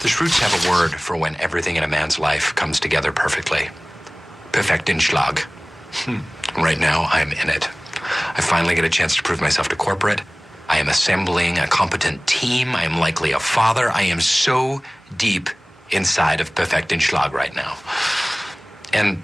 The Schrutes have a word for when everything in a man's life comes together perfectly. Perfektenschlag. Hmm. Right now, I'm in it. I finally get a chance to prove myself to corporate. I am assembling a competent team. I am likely a father. I am so deep inside of Perfektenschlag right now. And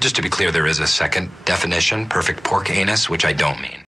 just to be clear, there is a second definition, perfect pork anus, which I don't mean.